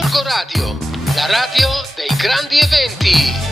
Gorgo Radio, la radio dei grandi eventi.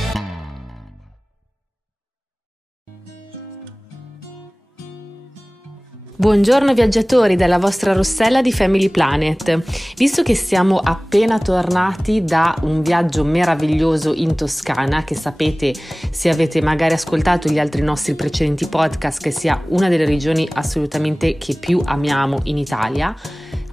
Buongiorno viaggiatori dalla vostra Rossella di Family Planet. Visto che siamo appena tornati da un viaggio meraviglioso in Toscana, che sapete se avete magari ascoltato gli altri nostri precedenti podcast che sia una delle regioni assolutamente che più amiamo in Italia,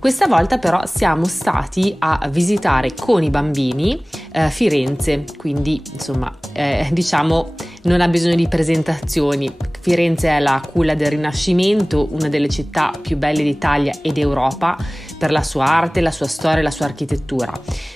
questa volta però siamo stati a visitare con i bambini eh, Firenze, quindi insomma eh, diciamo non ha bisogno di presentazioni. Firenze è la culla del Rinascimento, una delle città più belle d'Italia ed Europa per la sua arte, la sua storia e la sua architettura.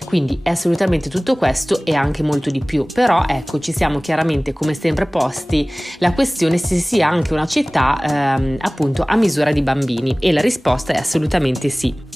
Quindi è assolutamente tutto questo e anche molto di più. Però ecco, ci siamo chiaramente come sempre posti la questione se sia anche una città ehm, appunto a misura di bambini e la risposta è assolutamente sì.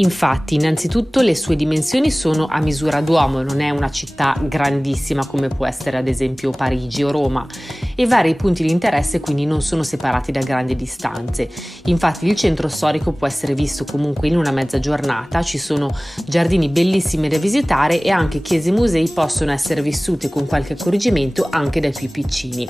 Infatti, innanzitutto le sue dimensioni sono a misura d'uomo, non è una città grandissima come può essere ad esempio Parigi o Roma e vari punti di interesse quindi non sono separati da grandi distanze. Infatti il centro storico può essere visto comunque in una mezza giornata, ci sono giardini bellissimi da visitare e anche chiese e musei possono essere vissute con qualche accorgimento anche dai più piccini.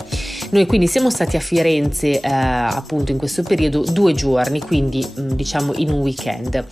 Noi quindi siamo stati a Firenze eh, appunto in questo periodo due giorni, quindi mm, diciamo in un weekend.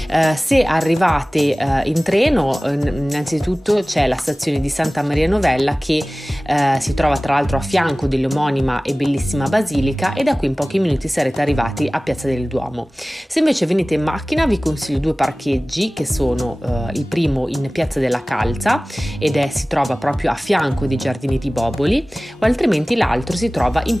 Eh, se arrivate eh, in treno, innanzitutto c'è la stazione di Santa Maria Novella che eh, si trova tra l'altro a fianco dell'omonima e bellissima basilica e da qui in pochi minuti sarete arrivati a Piazza del Duomo. Se invece venite in macchina vi consiglio due parcheggi che sono eh, il primo in Piazza della Calza ed è, si trova proprio a fianco dei Giardini di Boboli o altrimenti l'altro si trova in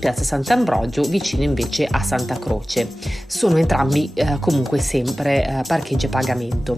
Piazza Sant'Ambrogio vicino invece a Santa Croce. Sono entrambi eh, comunque sempre eh, parcheggi a pagamento.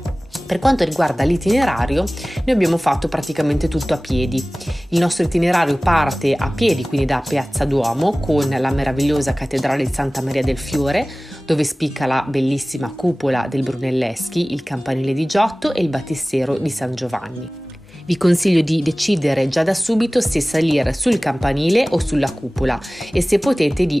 Per quanto riguarda l'itinerario, noi abbiamo fatto praticamente tutto a piedi. Il nostro itinerario parte a piedi, quindi da Piazza Duomo, con la meravigliosa cattedrale di Santa Maria del Fiore, dove spicca la bellissima cupola del Brunelleschi, il campanile di Giotto e il battistero di San Giovanni vi consiglio di decidere già da subito se salire sul campanile o sulla cupola e se potete di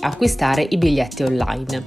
acquistare i biglietti online.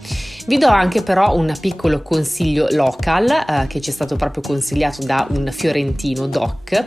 Vi do anche però un piccolo consiglio local eh, che ci è stato proprio consigliato da un fiorentino doc,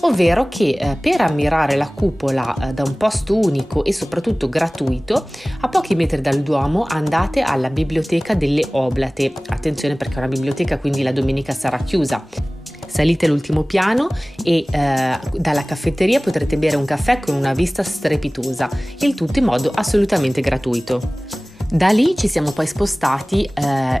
ovvero che eh, per ammirare la cupola eh, da un posto unico e soprattutto gratuito, a pochi metri dal Duomo andate alla biblioteca delle Oblate. Attenzione perché è una biblioteca quindi la domenica sarà chiusa Salite all'ultimo piano e eh, dalla caffetteria potrete bere un caffè con una vista strepitosa, il tutto in modo assolutamente gratuito. Da lì ci siamo poi spostati eh,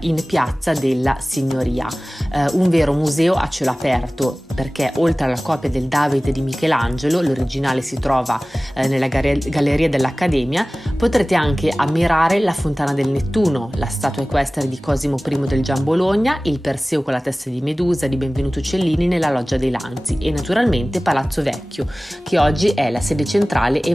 in Piazza della Signoria, eh, un vero museo a cielo aperto perché oltre alla copia del Davide di Michelangelo, l'originale si trova eh, nella galleria dell'Accademia, potrete anche ammirare la Fontana del Nettuno, la statua equestre di Cosimo I del Gian Bologna, il Perseo con la testa di Medusa di Benvenuto Cellini nella Loggia dei Lanzi e naturalmente Palazzo Vecchio, che oggi è la sede centrale e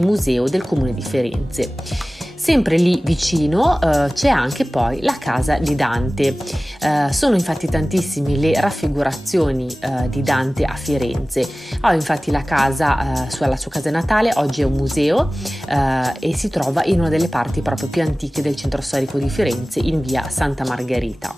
museo del comune di Firenze. Sempre lì vicino eh, c'è anche poi la casa di Dante. Eh, sono infatti tantissime le raffigurazioni eh, di Dante a Firenze. Ho infatti la casa, eh, la sua casa natale, oggi è un museo eh, e si trova in una delle parti proprio più antiche del centro storico di Firenze, in via Santa Margherita.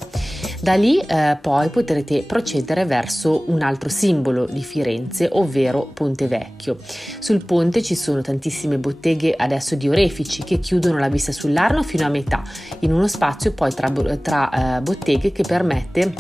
Da lì eh, poi potrete procedere verso un altro simbolo di Firenze, ovvero Ponte Vecchio. Sul ponte ci sono tantissime botteghe adesso di orefici che chiudono la vista sull'Arno fino a metà, in uno spazio poi tra, tra eh, botteghe che permette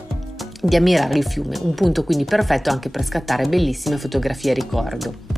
di ammirare il fiume, un punto quindi perfetto anche per scattare bellissime fotografie a ricordo.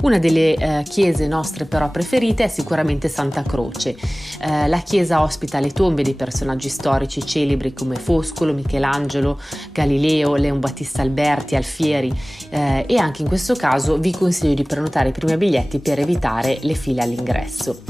Una delle eh, chiese nostre però preferite è sicuramente Santa Croce. Eh, la chiesa ospita le tombe di personaggi storici celebri come Foscolo, Michelangelo, Galileo, Leon Battista Alberti, Alfieri eh, e anche in questo caso vi consiglio di prenotare i primi biglietti per evitare le file all'ingresso.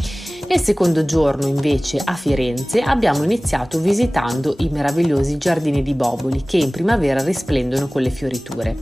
Nel secondo giorno invece a Firenze abbiamo iniziato visitando i meravigliosi giardini di Boboli che in primavera risplendono con le fioriture.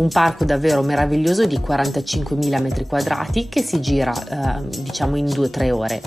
Un parco davvero meraviglioso di 45.000 metri quadrati che si gira eh, diciamo in 2-3 ore.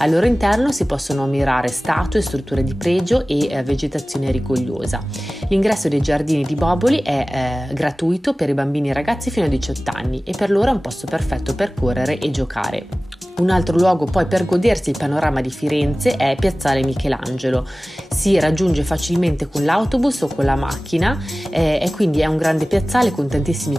Al loro interno si possono ammirare statue, strutture di pregio e eh, vegetazione rigogliosa. L'ingresso dei giardini di Boboli è eh, gratuito per i bambini e ragazzi fino a 18 anni e per loro è un posto perfetto per correre e giocare. Un altro luogo poi per godersi il panorama di Firenze è Piazzale Michelangelo. Si raggiunge facilmente con l'autobus o con la macchina eh, e quindi è un grande piazzale con tantissimi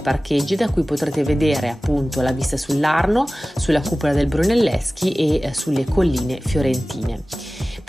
parcheggi da cui potrete vedere appunto la vista sull'Arno, sulla cupola del Brunelleschi e eh, sulle colline fiorentine.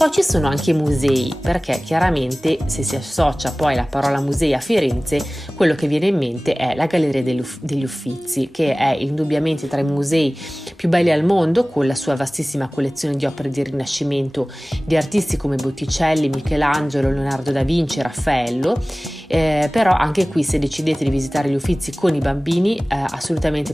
Poi ci sono anche i musei, perché chiaramente se si associa poi la parola musei a Firenze, quello che viene in mente è la Galleria degli Uffizi, che è indubbiamente tra i musei più belli al mondo, con la sua vastissima collezione di opere di Rinascimento di artisti come Botticelli, Michelangelo, Leonardo da Vinci Raffaello. Eh, però anche qui se decidete di visitare gli Uffizi con i bambini, eh, assolutamente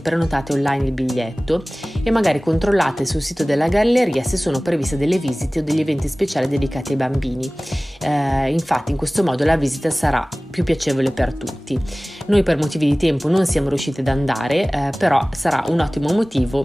prenotate online il biglietto e magari controllate sul sito della galleria se sono previste delle visite o degli eventi speciale dedicati ai bambini. Eh, infatti in questo modo la visita sarà più piacevole per tutti. Noi per motivi di tempo non siamo riusciti ad andare, eh, però sarà un ottimo motivo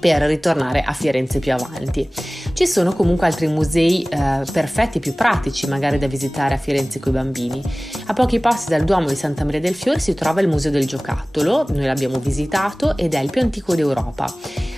per ritornare a Firenze più avanti. Ci sono comunque altri musei eh, perfetti, più pratici magari da visitare a Firenze con i bambini. A pochi passi dal Duomo di Santa Maria del Fiore si trova il Museo del Giocattolo, noi l'abbiamo visitato ed è il più antico d'Europa.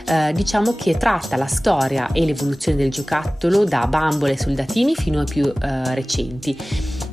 Eh, diciamo che tratta la storia e l'evoluzione del giocattolo da bambole e soldatini fino ai più eh, recenti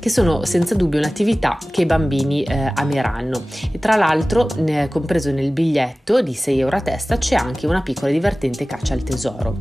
che sono senza dubbio un'attività che i bambini eh, ameranno. E tra l'altro, ne, compreso nel biglietto di 6 euro a testa, c'è anche una piccola e divertente caccia al tesoro.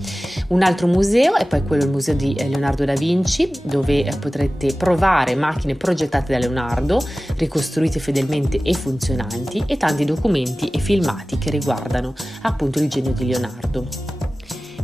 Un altro museo è poi quello il museo di eh, Leonardo da Vinci, dove eh, potrete provare macchine progettate da Leonardo, ricostruite fedelmente e funzionanti, e tanti documenti e filmati che riguardano appunto il genio di Leonardo.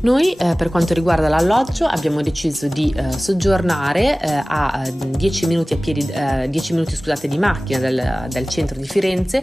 Noi eh, per quanto riguarda l'alloggio abbiamo deciso di eh, soggiornare eh, a 10 minuti, a piedi, 10 minuti scusate, di macchina dal, dal centro di Firenze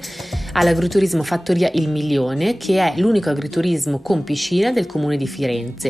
all'agriturismo Fattoria Il Milione che è l'unico agriturismo con piscina del comune di Firenze.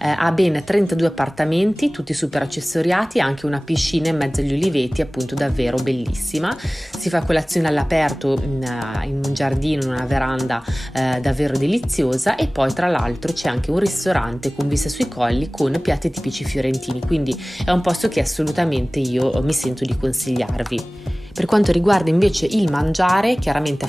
Eh, ha ben 32 appartamenti, tutti super accessoriati, anche una piscina in mezzo agli uliveti appunto davvero bellissima. Si fa colazione all'aperto in, in un giardino, in una veranda eh, davvero deliziosa e poi tra l'altro c'è anche un ristorante ristorante con vista sui colli con piatti tipici fiorentini, quindi è un posto che assolutamente io mi sento di consigliarvi. Per quanto riguarda invece il mangiare, chiaramente a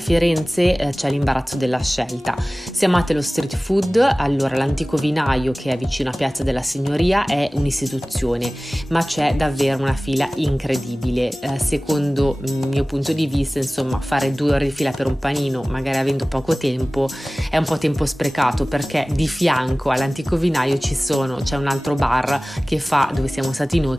Firenze eh, c'è l'imbarazzo della scelta. Se amate lo street food, allora l'antico vinaio che è vicino a Piazza della Signoria è un'istituzione, ma c'è davvero una fila incredibile. Eh, secondo il mio punto di vista, insomma, fare due ore di fila per un panino, magari avendo poco tempo, è un po' tempo sprecato perché di fianco all'antico vinaio ci sono, c'è un altro bar che fa, dove siamo stati noi,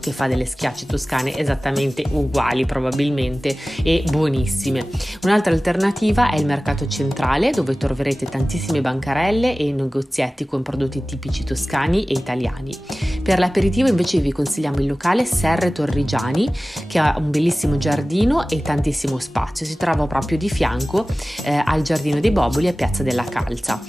che fa delle schiacce toscane esattamente uguali probabilmente elegante e buonissime. Un'altra alternativa è il mercato centrale dove troverete tantissime bancarelle e negozietti con prodotti tipici toscani e italiani. Per l'aperitivo invece vi consigliamo il locale Serre Torrigiani che ha un bellissimo giardino e tantissimo spazio, si trova proprio di fianco eh, al Giardino dei Boboli a Piazza della Calza.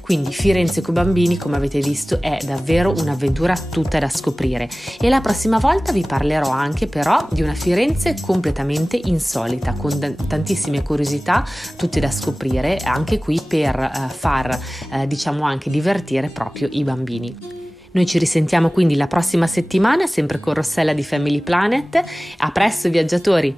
Quindi Firenze con bambini come avete visto è davvero un'avventura tutta da scoprire e la prossima volta vi parlerò anche però di una Firenze completamente insolita, con tantissime curiosità, tutte da scoprire, anche qui per eh, far, eh, diciamo anche divertire proprio i bambini. Noi ci risentiamo quindi la prossima settimana, sempre con Rossella di Family Planet. A presto viaggiatori!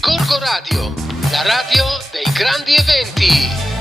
Corco Radio, la radio dei grandi eventi.